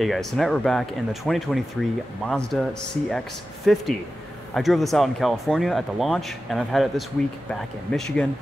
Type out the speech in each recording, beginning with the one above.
Hey guys, tonight we're back in the 2023 Mazda CX-50. I drove this out in California at the launch, and I've had it this week back in Michigan.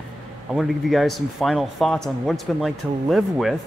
I wanted to give you guys some final thoughts on what it's been like to live with.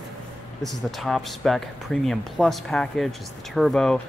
This is the top spec Premium Plus package, it's the turbo.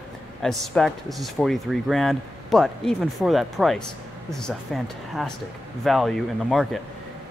As spec, this is 43 grand, but even for that price, this is a fantastic value in the market.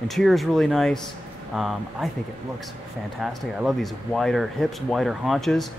Interior is really nice. Um, I think it looks fantastic. I love these wider hips, wider haunches.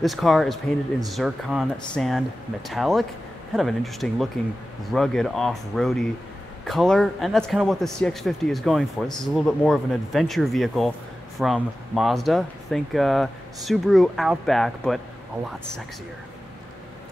This car is painted in zircon sand metallic, kind of an interesting looking, rugged, off-roady color, and that's kind of what the CX-50 is going for. This is a little bit more of an adventure vehicle from Mazda. Think uh, Subaru Outback, but a lot sexier.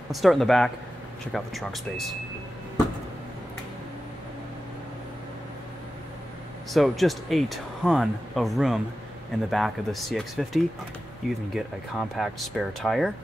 Let's start in the back, check out the trunk space. So just a ton of room in the back of the CX-50. You even get a compact spare tire.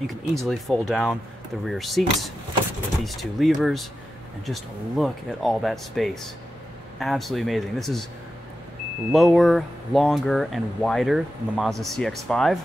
You can easily fold down the rear seats with these two levers and just look at all that space. Absolutely amazing. This is lower, longer, and wider than the Mazda CX-5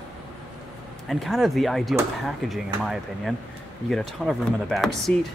and kind of the ideal packaging in my opinion. You get a ton of room in the back seat.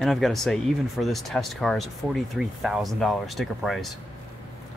And I've got to say, even for this test car's $43,000 sticker price,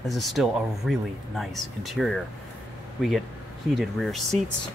this is still a really nice interior. We get heated rear seats,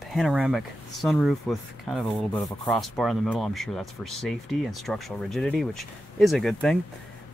panoramic sunroof with kind of a little bit of a crossbar in the middle. I'm sure that's for safety and structural rigidity, which is a good thing.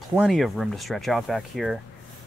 Plenty of room to stretch out back here.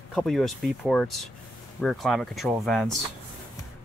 A couple USB ports, rear climate control vents,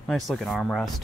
nice looking armrest.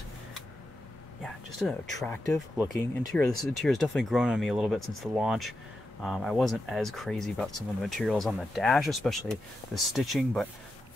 Yeah, just an attractive looking interior. This interior has definitely grown on me a little bit since the launch. Um, I wasn't as crazy about some of the materials on the dash, especially the stitching, but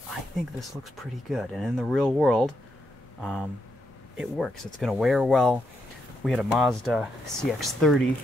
I think this looks pretty good. And in the real world, um, it works. It's going to wear well. We had a Mazda CX-30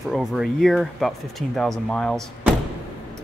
for over a year, about 15,000 miles,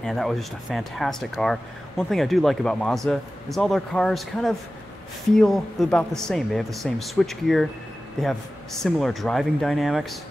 and that was just a fantastic car. One thing I do like about Mazda is all their cars kind of feel about the same. They have the same switchgear, they have similar driving dynamics,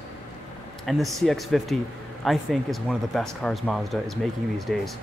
and the CX-50 I think is one of the best cars Mazda is making these days.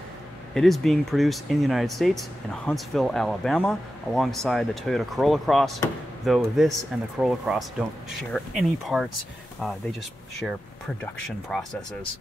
It is being produced in the United States in Huntsville, Alabama, alongside the Toyota Corolla Cross, though this and the Corolla Cross don't share any parts, uh, they just share production processes.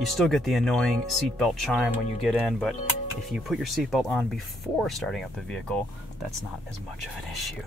You still get the annoying seatbelt chime when you get in, but if you put your seatbelt on before starting up the vehicle, that's not as much of an issue.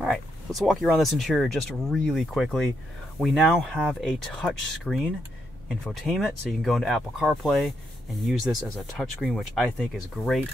All right, let's walk you around this interior just really quickly. We now have a touch screen infotainment, so you can go into Apple CarPlay and use this as a touchscreen, which I think is great.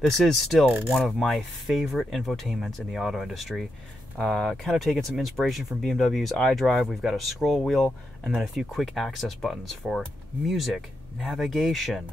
This is still one of my favorite infotainments in the auto industry. Uh, kind of taking some inspiration from BMW's iDrive. We've got a scroll wheel and then a few quick access buttons for music, navigation,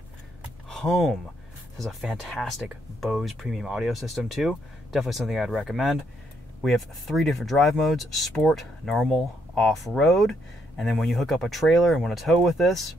home. This is a fantastic Bose premium audio system too. Definitely something I'd recommend. We have three different drive modes sport, normal, off road. And then when you hook up a trailer and want to tow with this,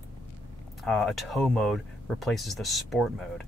uh, a tow mode replaces the sport mode.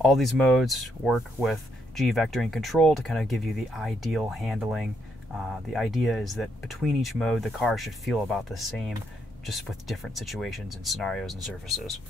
All these modes work with G vectoring control to kind of give you the ideal handling. Uh, the idea is that between each mode, the car should feel about the same, just with different situations and scenarios and surfaces.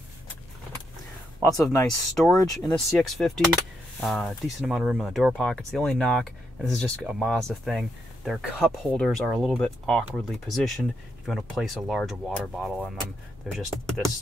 Lots of nice storage in this CX50. Uh, decent amount of room on the door pockets. The only knock, and this is just a Mazda thing, their cup holders are a little bit awkwardly positioned. If you want to place a large water bottle in them, there's just this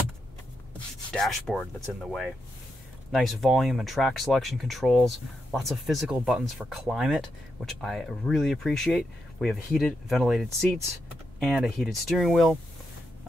dashboard that's in the way. Nice volume and track selection controls. Lots of physical buttons for climate, which I really appreciate. We have heated, ventilated seats and a heated steering wheel.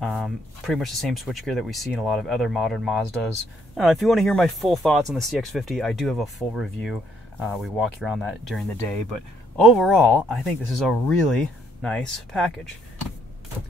Um, pretty much the same switchgear that we see in a lot of other modern Mazdas. Uh, if you want to hear my full thoughts on the CX-50, I do have a full review. Uh, we walk you around that during the day, but overall, I think this is a really nice package.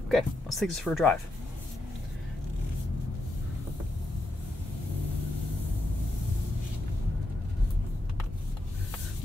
Okay, let's take this for a drive.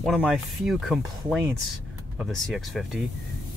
One of my few complaints of the CX-50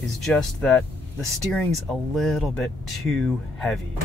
is just that the steering's a little bit too heavy.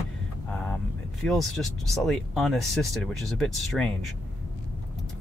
Um, it feels just slightly unassisted, which is a bit strange.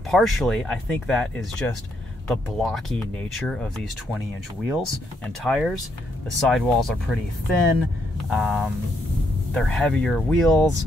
Partially, I think that is just the blocky nature of these 20 inch wheels and tires. The sidewalls are pretty thin, um, they're heavier wheels.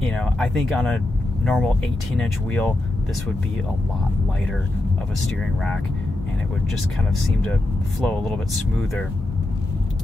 you know, I think on a normal 18 inch wheel, this would be a lot lighter of a steering rack and it would just kind of seem to flow a little bit smoother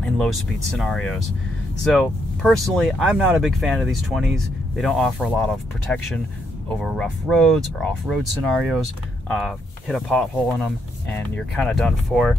in low speed scenarios. So, personally, I'm not a big fan of these 20s. They don't offer a lot of protection over rough roads or off road scenarios. Uh, hit a pothole in them and you're kind of done for.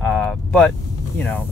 Uh, but, you know,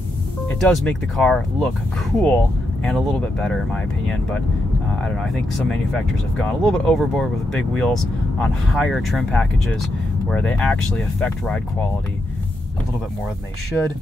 it does make the car look cool and a little bit better, in my opinion. But uh, I don't know, I think some manufacturers have gone a little bit overboard with big wheels on higher trim packages where they actually affect ride quality a little bit more than they should.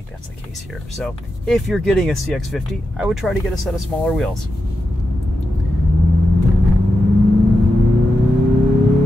Think that's the case here. So if you're getting a CX50, I would try to get a set of smaller wheels.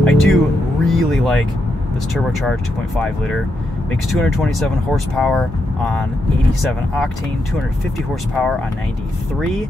I do really like this turbocharged 2.5 liter. Makes 227 horsepower on 87 octane, 250 horsepower on 93,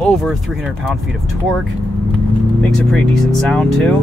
over 300 pound feet of torque. Makes a pretty decent sound too.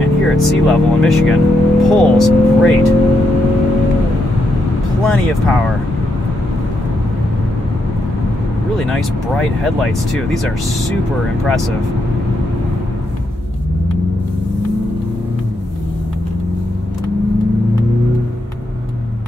And here at sea level in Michigan, pulls great. Plenty of power. Really nice bright headlights too. These are super impressive.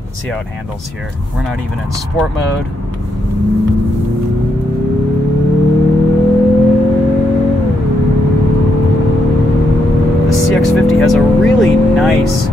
Let's see how it handles here. We're not even in sport mode. The CX50 has a really nice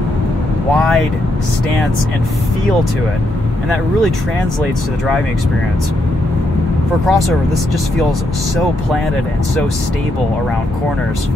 wide stance and feel to it, and that really translates to the driving experience. For crossover, this just feels so planted and so stable around corners.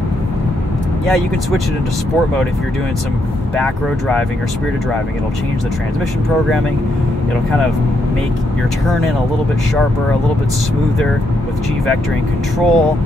Yeah, you can switch it into sport mode if you're doing some back road driving or spirited driving. It'll change the transmission programming. It'll kind of make your turn in a little bit sharper, a little bit smoother with G vectoring control.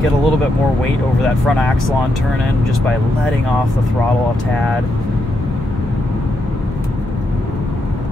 Get a little bit more weight over that front axle on turn in just by letting off the throttle a tad.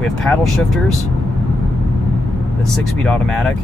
We have paddle shifters. The six speed automatic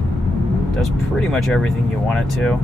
does pretty much everything you want it to.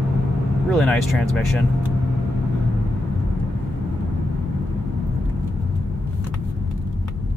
Really nice transmission.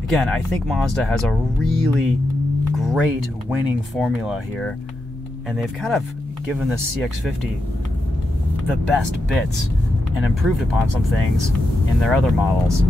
Again, I think Mazda has a really great winning formula here, and they've kind of given this CX50 the best bits and improved upon some things in their other models.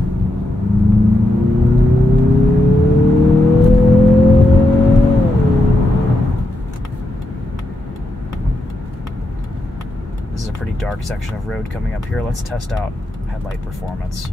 This is a pretty dark section of road coming up here. Let's test out headlight performance.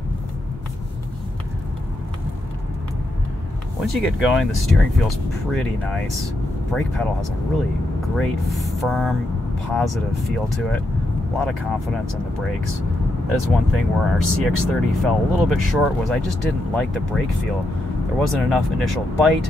Once you get going, the steering feels pretty nice. Brake pedal has a really great, firm, positive feel to it. A lot of confidence in the brakes. That is one thing where our CX30 fell a little bit short was I just didn't like the brake feel. There wasn't enough initial bite,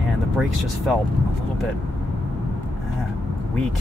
and the brakes just felt a little bit uh, weak.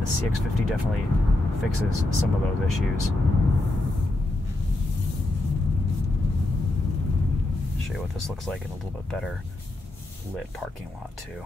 The CX50 definitely fixes some of those issues. show you what this looks like in a little bit better lit parking lot too.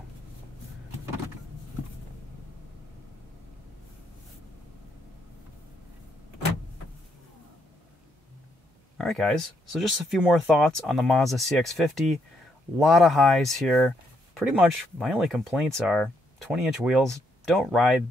Right, guys. So just a few more thoughts on the Mazda CX-50. A lot of highs here. Pretty much my only complaints are 20-inch wheels don't ride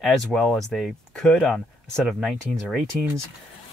as well as they could on a set of 19s or 18s.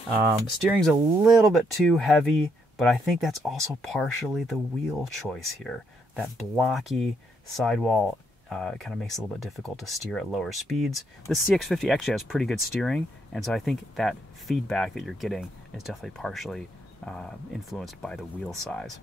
Um, steering's a little bit too heavy, but I think that's also partially the wheel choice here. That blocky sidewall uh, kind of makes it a little bit difficult to steer at lower speeds. The CX50 actually has pretty good steering, and so I think that feedback that you're getting is definitely partially uh, influenced by the wheel size.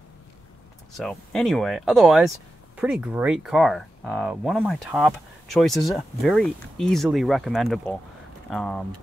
So anyway, otherwise, pretty great car. Uh, one of my top choices, very easily recommendable. Um,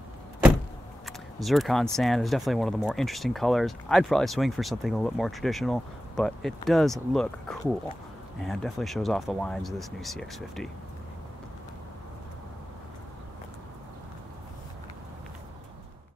Zircon sand is definitely one of the more interesting colors. I'd probably swing for something a little bit more traditional, but it does look cool and definitely shows off the lines of this new CX50.